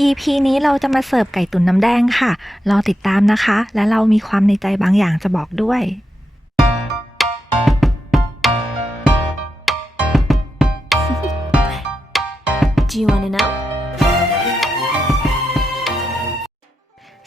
EP นี้เราจะมาเสิร์ฟไก่ตุ๋นน้ำแดงค่ะ รอติดตามนะคะ และเรามีความในใจบางอย่างจะบอกด้วย Do you want to know?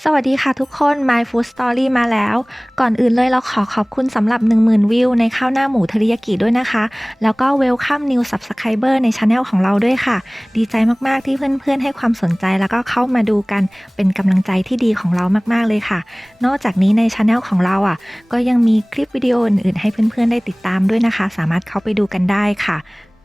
สวัสดีค่ะทุกคน My Food Story มาแล้ว ก่อนอื่นเลยเราขอขอบคุณสำหรับ 10,000 วิวในข้าวหน้าหมูเทริยากิด้วยนะคะ แล้วก็ Welcome New Subscriber ในช anel ของเราด้วยค่ะ ดีใจมาก ๆ ที่เพื่อน ๆ ให้ความสนใจแล้วก็เข้ามาดูกันเป็นกำลังใจที่ดีของเรามาก ๆ เลยค่ะ นอกจากนี้ในช anel ของเราอะ ก็ยังมีคลิปวิดีโออื่น ๆ ให้เพื่อน ๆ ได้ติดตามด้วยนะคะ สามารถเข้าไปดูกันได้ค่ะ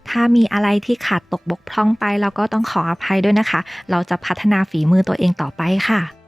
ถ้ามีอะไรที่ขาดตกบกพร่องไป เราก็ต้องขออภัยด้วยนะคะ เราจะพัฒนาฝีมือตัวเองต่อไปค่ะ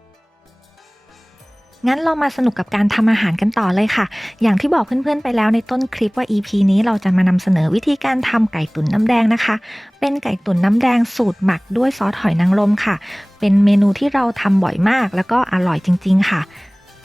งั้นเรามาสนุกกับการทำอาหารกันต่อเลยค่ะ อย่างที่บอกเพื่อนๆไปแล้วในต้นคลิปว่า EP นี้เราจะมานำเสนอวิธีการทำไก่ตุ๋นน้ำแดงนะคะ เป็นไก่ตุ๋นน้ำแดงสูตรหมักด้วยซอสหอยนางรมค่ะ เป็นเมนูที่เราทำบ่อยมาก แล้วก็อร่อยจริง ๆ ค่ะ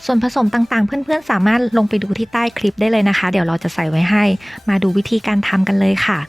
ส่วนผสมต่างๆ เพื่อนๆ สามารถลงไปดูที่ใต้คลิปได้เลยนะคะ เดี๋ยวเราจะใส่ไว้ให้ มาดูวิธีการทำกันเลยค่ะ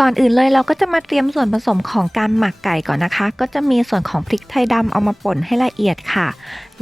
ก่อนอื่นเลยเราก็จะมาเตรียมส่วนผสมของการหมักไก่ก่อนนะคะ ก็จะมีส่วนของพริกไทยดำเอามาป่นให้ละเอียดค่ะ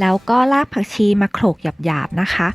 แล้วก็รากผักชีมาโขลกหยาบๆนะคะ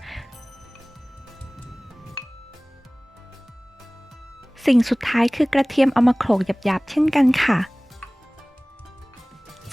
สิ่งสุดท้ายคือกระเทียมเอามาโขลกหยาบๆ เช่นกันค่ะ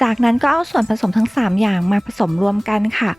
จากนั้นก็เอาส่วนผสมทั้ง 3 อย่างมาผสมรวมกันค่ะ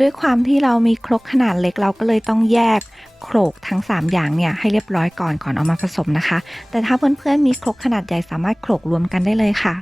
ด้วยความที่เรามีครกขนาดเล็กเราก็เลยต้องแยกโขลกทั้ง 3 อย่างเนี่ยให้เรียบร้อยก่อนก่อนเอามาผสมนะคะ แต่ถ้าเพื่อนๆมีครกขนาดใหญ่สามารถโขลกรวมกันได้เลยค่ะ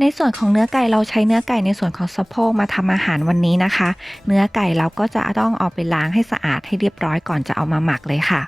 ในส่วนของเนื้อไก่เราใช้เนื้อไก่ในส่วนของสะโพกมาทำอาหารวันนี้นะคะ เนื้อไก่เราก็จะต้องเอาไปล้างให้สะอาดให้เรียบร้อยก่อนจะเอามาหมักเลยค่ะ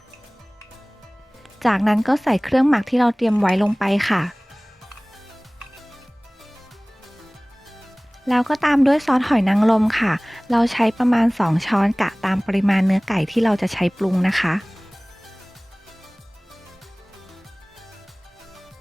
จากนั้นก็ใส่เครื่องหมักที่เราเตรียมไว้ลงไปค่ะ แล้วก็ตามด้วยซอสหอยนางรมค่ะ เราใช้ประมาณ 2 ช้อนกะตามปริมาณเนื้อไก่ที่เราจะใช้ปรุงนะคะ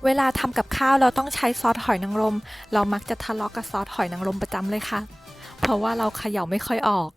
เวลาทำกับข้าวเราต้องใช้ซอสหอยนางรม เรามักจะทะเลาะกับซอสหอยนางรมประจำเลยค่ะ เพราะว่าเราเขย่าไม่ค่อยออก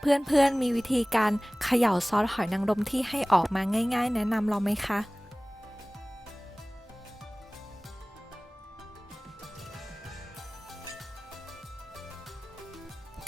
เพื่อนๆมีวิธีการเขย่าซอสหอยนางรมที่ให้ออกมาง่าย ๆ แนะนำเราไหมคะ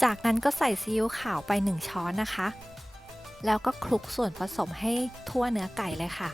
จากนั้นก็ใส่ซีอิ๊วขาวไป 1 ช้อนนะคะ แล้วก็คลุกส่วนผสมให้ทั่วเนื้อไก่เลยค่ะ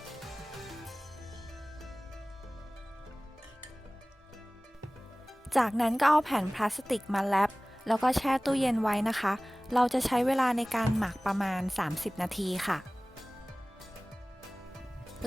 จากนั้นก็เอาแผ่นพลาสติกมาแรปแล้วก็แช่ตู้เย็นไว้นะคะ เราจะใช้เวลาในการหมักประมาณ 30 นาทีค่ะ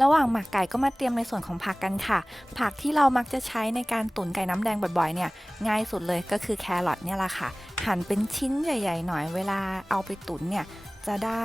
ระหว่างหมักไก่ก็มาเตรียมในส่วนของผักกันค่ะ ผักที่เรามักจะใช้ในการตุ๋นไก่น้ำแดงบ่อยๆเนี่ยง่ายสุดเลยก็คือแครอทเนี่ยแหละค่ะ หั่นเป็นชิ้นใหญ่ๆหน่อยเวลาเอาไปตุ๋นเนี่ยจะได้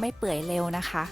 ไม่เปื่อยเร็วนะคะ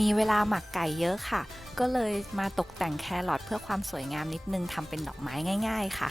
มีเวลาหมักไก่เยอะค่ะ ก็เลยมาตกแต่งแครอทเพื่อความสวยงามนิดนึงทำเป็นดอกไม้ง่าย ๆ ค่ะ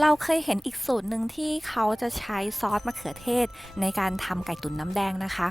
เราเคยเห็นอีกสูตรหนึ่งที่เขาจะใช้ซอสมะเขือเทศ ในการทำไก่ตุ๋นน้ำแดงนะคะ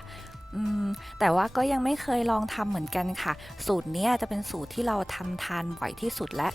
แต่ว่าก็ยังไม่เคยลองทำเหมือนกันค่ะ สูตรนี้จะเป็นสูตรที่เราทำทานบ่อยที่สุดและ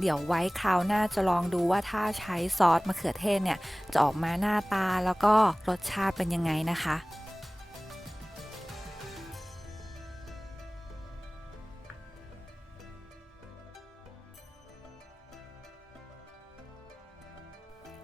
เดี๋ยวไว้คราวหน้าจะลองดูว่าถ้าใช้ซอสมะเขือเทศเนี่ย จะออกมาหน้าตาแล้วก็รสชาติเป็นยังไงนะคะ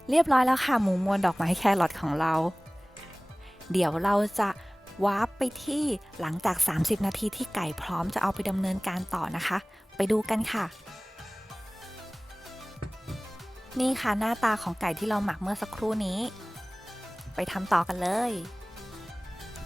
เรียบร้อยแล้วค่ะหมูมวนดอกไม้แครอทของเรา เดี๋ยวเราจะวาร์ปไปที่หลังจาก 30 นาทีที่ไก่พร้อมจะเอาไปดำเนินการต่อนะคะ ไปดูกันค่ะ นี่ค่ะหน้าตาของไก่ที่เราหมักเมื่อสักครู่นี้ ไปทำต่อกันเลย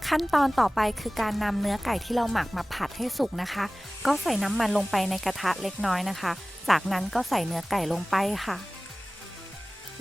ขั้นตอนต่อไปคือการนำเนื้อไก่ที่เราหมักมาผัดให้สุกนะคะ ก็ใส่น้ำมันลงไปในกระทะเล็กน้อยนะคะ จากนั้นก็ใส่เนื้อไก่ลงไปค่ะ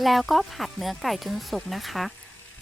แล้วก็ผัดเนื้อไก่จนสุกนะคะ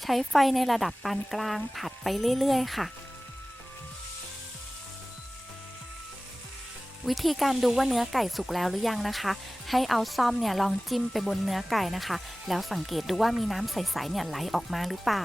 ใช้ไฟในระดับปานกลางผัดไปเรื่อยๆค่ะ วิธีการดูว่าเนื้อไก่สุกแล้วหรือยังนะคะ ให้เอาซ่อมเนี่ยลองจิ้มไปบนเนื้อไก่นะคะ แล้วสังเกตดูว่ามีน้ำใสๆเนี่ยไหลออกมาหรือเปล่า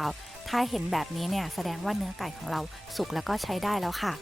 ถ้าเห็นแบบนี้เนี่ยแสดงว่าเนื้อไก่ของเราสุกแล้วก็ใช้ได้แล้วค่ะ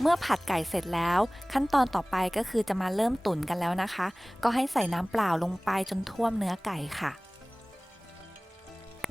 เมื่อผัดไก่เสร็จแล้ว ขั้นตอนต่อไปก็คือจะมาเริ่มตุ๋นกันแล้วนะคะ ก็ให้ใส่น้ำเปล่าลงไปจนท่วมเนื้อไก่ค่ะ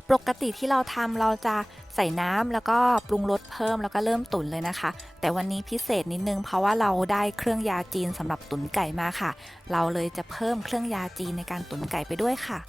ปกติที่เราทำเราจะใส่น้ำแล้วก็ปรุงรสเพิ่มแล้วก็เริ่มตุ๋นเลยนะคะ แต่วันนี้พิเศษนิดนึงเพราะว่าเราได้เครื่องยาจีนสำหรับตุ๋นไก่มาค่ะ เราเลยจะเพิ่มเครื่องยาจีนในการตุ๋นไก่ไปด้วยค่ะ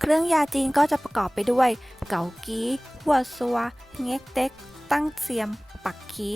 เครื่องยาจีนก็จะประกอบไปด้วย เกากีหัวซัว เง็กเต็ก ตั้งเซียม ปักคี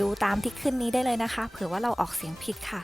ดูตามที่ขึ้นนี้ได้เลยนะคะ เผื่อว่าเราออกเสียงผิดค่ะ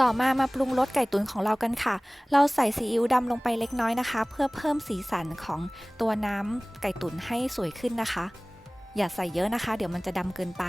ต่อมามาปรุงรสไก่ตุ๋นของเรากันค่ะ เราใส่ซีอิ๊วดำลงไปเล็กน้อยนะคะ เพื่อเพิ่มสีสันของตัวน้ำไก่ตุ๋นให้สวยขึ้นนะคะ อย่าใส่เยอะนะคะ เดี๋ยวมันจะดำเกินไป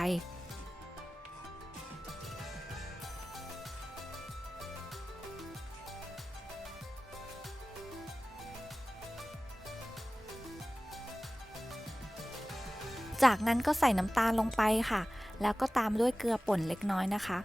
จากนั้นก็ใส่น้ำตาลลงไปค่ะ แล้วก็ตามด้วยเกลือป่นเล็กน้อยนะคะ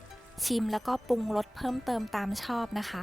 ชิมแล้วก็ปรุงรสเพิ่มเติมตามชอบนะคะ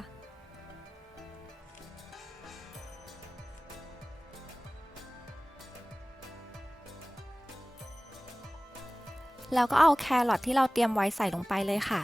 แล้วก็เอาแครอทที่เราเตรียมไว้ใส่ลงไปเลยค่ะ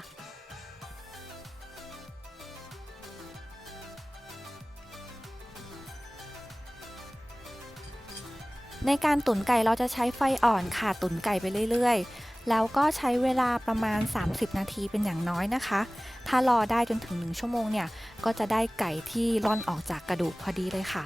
ในการตุ๋นไก่เราจะใช้ไฟอ่อนค่ะตุ๋นไก่ไปเรื่อยๆ แล้วก็ใช้เวลาประมาณ 30 นาทีเป็นอย่างน้อยนะคะ ถ้ารอได้จนถึง 1 ชั่วโมงเนี่ย ก็จะได้ไก่ที่ร่อนออกจากกระดูกพอดีเลยค่ะ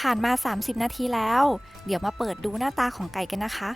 ผ่านมา 30 นาทีแล้ว เดี๋ยวมาเปิดดูหน้าตาของไก่กันนะคะ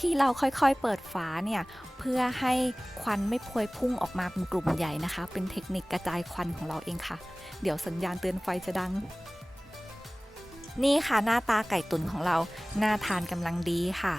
ที่เราค่อยๆเปิดฝาเนี่ยเพื่อให้ควันไม่พวยพุ่งออกมาเป็นกลุ่มใหญ่นะคะ เป็นเทคนิคกระจายควันของเราเองค่ะ เดี๋ยวสัญญาณเตือนไฟจะดัง นี่ค่ะหน้าตาไก่ตุ๋นของเราน่าทานกำลังดีค่ะ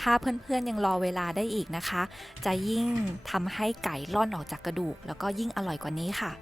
ถ้าเพื่อนๆยังรอเวลาได้อีกนะคะ จะยิ่งทำให้ไก่ล่อนออกจากกระดูก แล้วก็ยิ่งอร่อยกว่านี้ค่ะ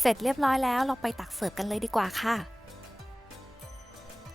เสร็จเรียบร้อยแล้วเราไปตักเสิร์ฟกันเลยดีกว่าค่ะ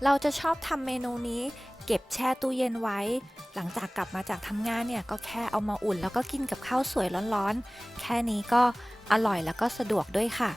เราจะชอบทำเมนูนี้ เก็บแช่ตู้เย็นไว้ หลังจากกลับมาจากทำงานเนี่ยก็แค่เอามาอุ่น แล้วก็กินกับข้าวสวยร้อนๆ แค่นี้ก็อร่อยแล้วก็สะดวกด้วยค่ะ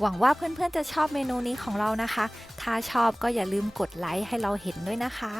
หวังว่าเพื่อนๆจะชอบเมนูนี้ของเรานะคะ ถ้าชอบก็อย่าลืมกดไลค์ให้เราเห็นด้วยนะคะ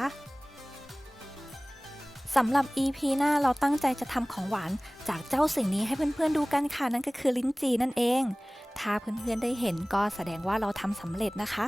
สำหรับ EP หน้าเราตั้งใจจะทำของหวานจากเจ้าสิ่งนี้ให้เพื่อนๆดูกันค่ะ นั่นก็คือลิ้นจีนั่นเอง ถ้าเพื่อนๆได้เห็นก็แสดงว่าเราทำสำเร็จนะคะ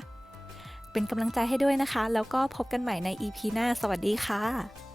เป็นกำลังใจให้ด้วยนะคะ แล้วก็พบกันใหม่ใน EP หน้า สวัสดีค่ะ